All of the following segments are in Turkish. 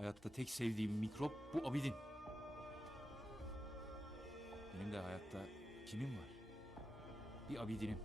Hayatta tek sevdiğim mikrop bu Abidin. Benim de hayatta kimim var? Bir Abidin'im.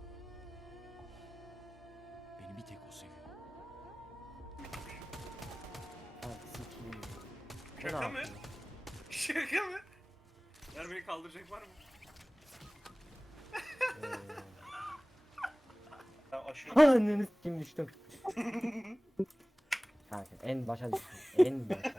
Beni bir tek o seviyor. Şaka ne mı? Şaka mı? Yani beni kaldıracak var mı? Ya aşırı Anneni kim düştüm. Kanka en başa düştüm. En başa.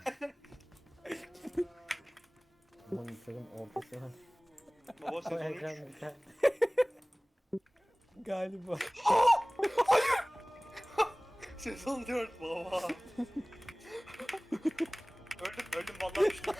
Monitörün ortası var. baba 3. ekran bir tane. Galiba. Sezon 4 baba. öldüm öldüm vallahi düştüm.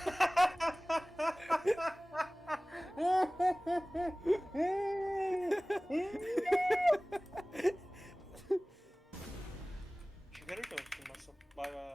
Konuşturmasın? Bay bay.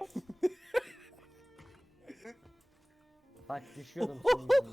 Bak düşüyordum senin yüzünden.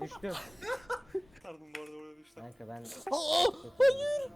Düştüm. Kurtardım bu arada orada düştüm. Kanka ben... Aa, hayır.